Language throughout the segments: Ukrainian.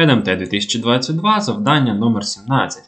НМТ 2022, завдання номер 17.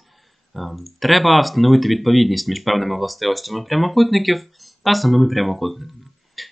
Ем, Треба встановити відповідність між певними властивостями прямокутників та самими прямокутниками.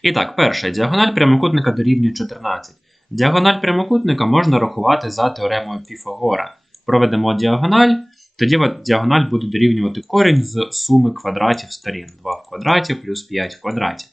І так, перше, діагональ прямокутника дорівнює 14. Діагональ прямокутника можна рахувати за теоремою Піфагора. Проведемо діагональ, тоді діагональ буде дорівнювати корінь з суми квадратів сторін. 2 в квадраті плюс 5 в квадраті.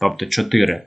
Тобто 4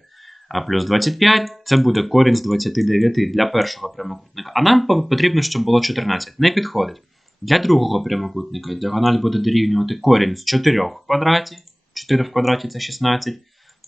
а плюс 25 це буде корінь з 29 для першого прямокутника. А нам потрібно, щоб було 14. Не підходить. Для другого прямокутника діагональ буде дорівнювати корінь з 4 в квадраті. 4 в квадраті це 16.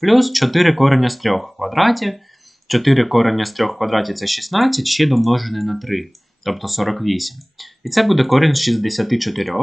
Плюс 4 кореня з 3 в квадраті. 4 кореня з 3 в квадраті це 16, ще домножене на 3, тобто 48. І це буде корінь з 64,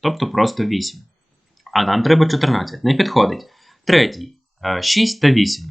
тобто просто 8. А нам треба 14. Не підходить. Третій. е, 6 та 8.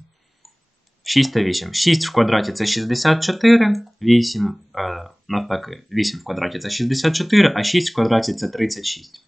6 та 8. 6 в квадраті це 64, 8 е, навпаки, 8 в квадраті це 64, а 6 в квадраті це 36.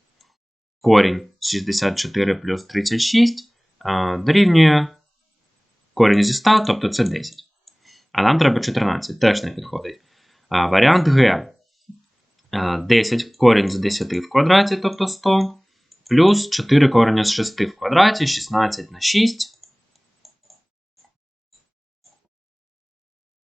Корінь з 64 плюс 36 е, дорівнює корінь зі 100, тобто це 10. А нам треба 14, теж не підходить. А, варіант Г. Е, 10 корінь з 10 в квадраті, тобто 100, плюс 4 кореня з 6 в квадраті, 16 на 6.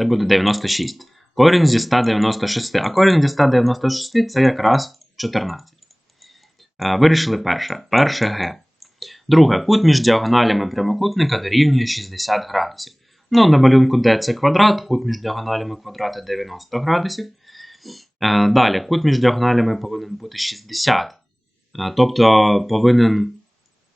Це буде 96. Корінь зі 196. А корінь зі 196 це якраз 14. Е, Вирішили перше. Перше Г. Друге. Кут між діагоналями прямокутника дорівнює 60 градусів. Ну, на малюнку D це квадрат, кут між діагоналями квадрата 90 градусів. Е, Далі, кут між діагоналями повинен бути 60. Е, Тобто повинен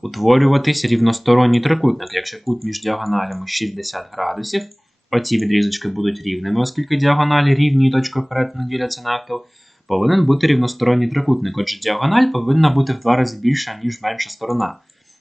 утворюватись рівносторонній трикутник. Якщо кут між діагоналями 60 градусів, оці відрізочки будуть рівними, оскільки діагоналі рівні і точкою перетину діляться навпіл, повинен бути рівносторонній трикутник. Отже, діагональ повинна бути в два рази більша, ніж менша сторона.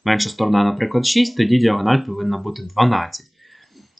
Менша сторона, наприклад, 6, тоді діагональ повинна бути 12.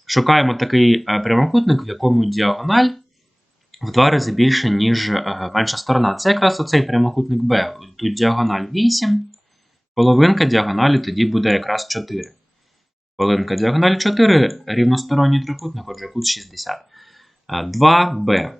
Шукаємо такий е, прямокутник, в якому діагональ в два рази більше, ніж е, менша сторона. Це якраз оцей прямокутник B. Тут діагональ 8, половинка діагоналі тоді буде якраз 4. Половинка діагональ 4, рівносторонній трикутник, отже, кут 60. Е, 2b.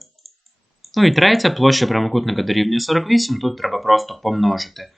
Ну і третя площа прямокутника дорівнює 48. Тут треба просто помножити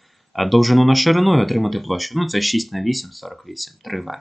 довжину на ширину і отримати площу. Ну, це 6 на 8, 48, 3v.